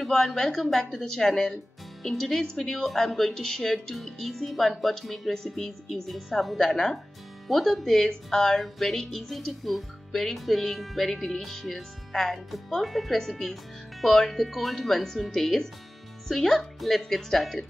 everyone, welcome back to the channel. In today's video, I'm going to share two easy one pot meat recipes using sabudana. Both of these are very easy to cook, very filling, very delicious and the perfect recipes for the cold monsoon days. So yeah, let's get started.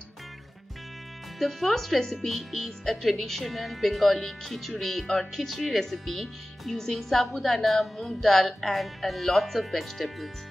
The first recipe is a traditional Bengali khichuri or khichdi recipe using sabudana, moong dal and lots of vegetables.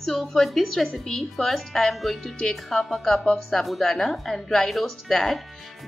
So for this recipe, first I am going to take half a cup of sabudana and dry roast that.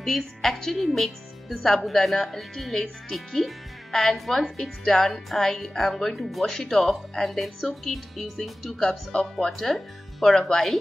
This actually makes the sabudana a little less sticky and once it's done, I am going to wash it off and then soak it using 2 cups of water for a while.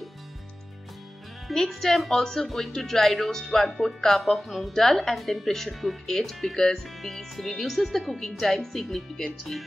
Next I am also going to dry roast 1 4th cup of moong dal and then pressure cook it because this reduces the cooking time significantly.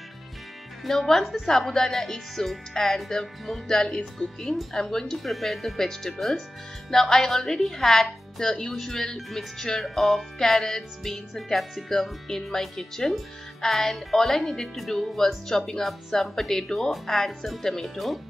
Now once the sabudana is soaked and the moong dal is cooking, I am going to prepare the vegetables. Now I already had the usual mixture of carrots, beans and capsicum in my kitchen and all I needed to do was chopping up some potato and some tomato.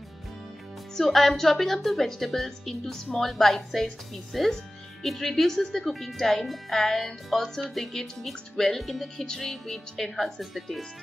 So I am chopping up the vegetables into small bite-sized pieces. It reduces the cooking time and also they get mixed well in the khichdi which enhances the taste.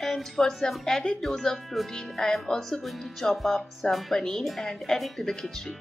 And for some added dose of protein, I am also going to chop up some paneer and add it to the khichdi.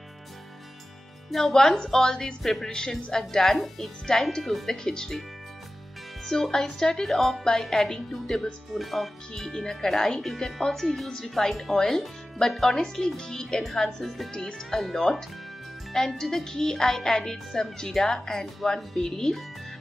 Now once all these preparations are done, it's time to cook the khichdi. So I started off by adding 2 tablespoons of ghee in a kadai. You can also use refined oil but honestly ghee enhances the taste a lot. And to the ghee I added some jeera and 1 bay leaf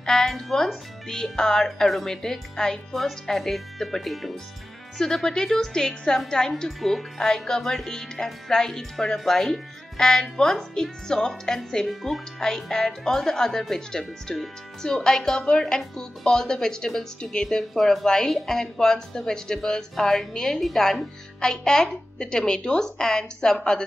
and once they are aromatic I first added the potatoes. So the potatoes take some time to cook. I cover it and fry it for a while and once it's soft and semi-cooked, I add all the other vegetables to it. So I cover and cook all the vegetables together for a while and once the vegetables are nearly done, I add the tomatoes and some other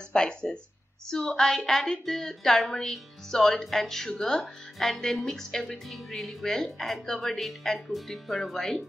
spices. So I added the turmeric, salt and sugar and then mixed everything really well and covered it and cooked it for a while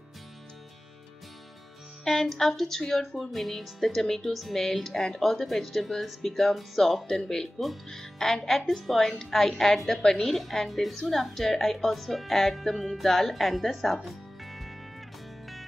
and after 3 or 4 minutes the tomatoes melt and all the vegetables become soft and well cooked and at this point I add the paneer and then soon after I also add the moong dal and the sabu.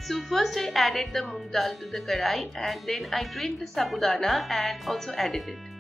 So first I added the moong dal to the karai and then I drained the sabudana and also added it.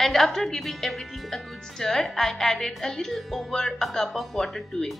And after giving everything a good stir, I added a little over a cup of water to it.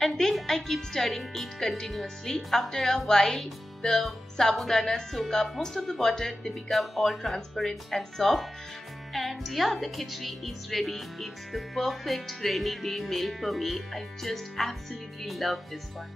And then I keep stirring it continuously. After a while, the sabudana soak up most of the water. They become all transparent and soft. And yeah the khichdi is ready. It's the perfect rainy day meal for me. I just absolutely love this one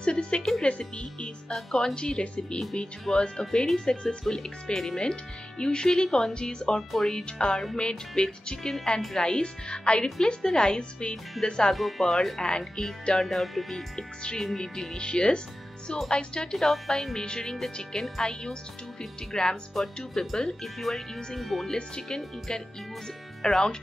so the second recipe is a congee recipe which was a very successful experiment. Usually congees or porridge are made with chicken and rice. I replaced the rice with the sago pearl and it turned out to be extremely delicious. So I started off by measuring the chicken. I used 250 grams for two people. If you are using boneless chicken, you can use around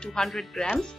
200 grams.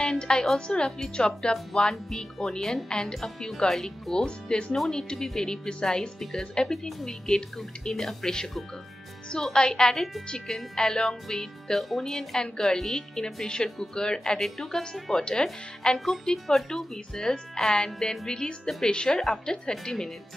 And I also roughly chopped up one big onion and a few garlic cloves. There's no need to be very precise because everything will get cooked in a pressure cooker. So I added the chicken along with the onion and garlic in a pressure cooker, added 2 cups of water and cooked it for 2 whistles and then released the pressure after 30 minutes.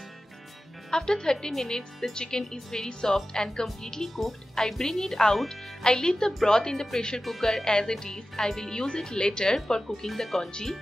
After 30 minutes, the chicken is very soft and completely cooked. I bring it out. I leave the broth in the pressure cooker as it is. I will use it later for cooking the congee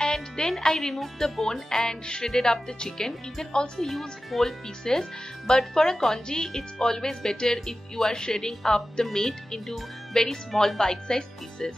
and then I removed the bone and shredded up the chicken. You can also use whole pieces but for a congee it's always better if you are shredding up the meat into very small bite-sized pieces.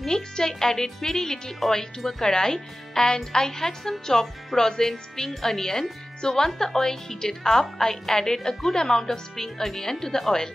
Next I added very little oil to a karai and I had some chopped frozen spring onion. So once the oil heated up, I added a good amount of spring onion to the oil.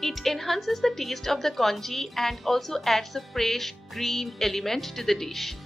It enhances the taste of the congee and also adds a fresh green element to the dish.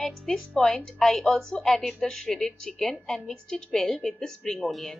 At this point, I also added the shredded chicken and mixed it well with the spring onion.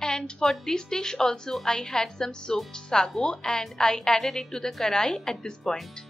And for this dish also I had some soaked sago and I added it to the karai at this point.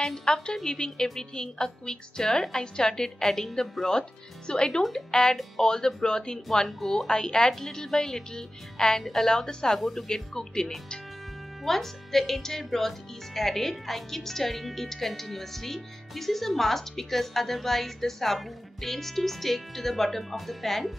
And after giving everything a quick stir I started adding the broth so I don't add all the broth in one go I add little by little and allow the sago to get cooked in it once the entire broth is added, I keep stirring it continuously. This is a must because otherwise the sabu tends to stick to the bottom of the pan.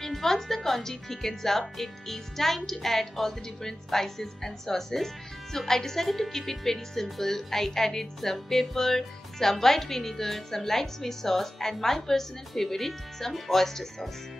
And once the congee thickens up, it is time to add all the different spices and sauces. So I decided to keep it very simple. I added some pepper, some white vinegar, some light soy sauce and my personal favorite, some oyster sauce.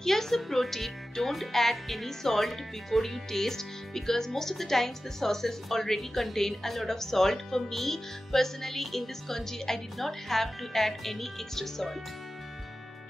Here's a pro tip, don't add any salt before you taste because most of the times the sauces already contain a lot of salt. For me personally in this congee I did not have to add any extra salt.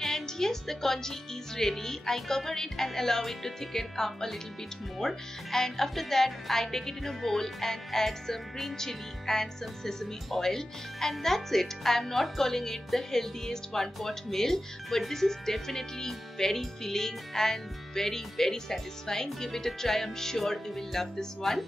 And yes, the congee is ready. I cover it and allow it to thicken up a little bit more. And after that, I take it in a bowl and add some green chili and some sesame oil. And that's it. I'm not calling it the healthiest one pot meal, but this is definitely very filling and very, very satisfying. Give it a try. I'm sure you will love this one.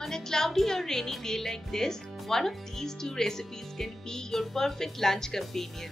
On a cloudy or rainy day like this, one of these two recipes can be your perfect lunch companion.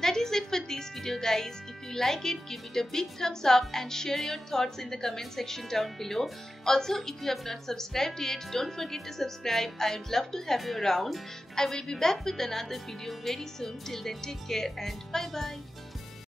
That is it for this video guys. If you like it, give it a big thumbs up and share your thoughts in the comment section down below. Also, if you have not subscribed yet, don't forget to subscribe. I would love to have you around. I will be back with another video very soon. Till then, take care and bye bye.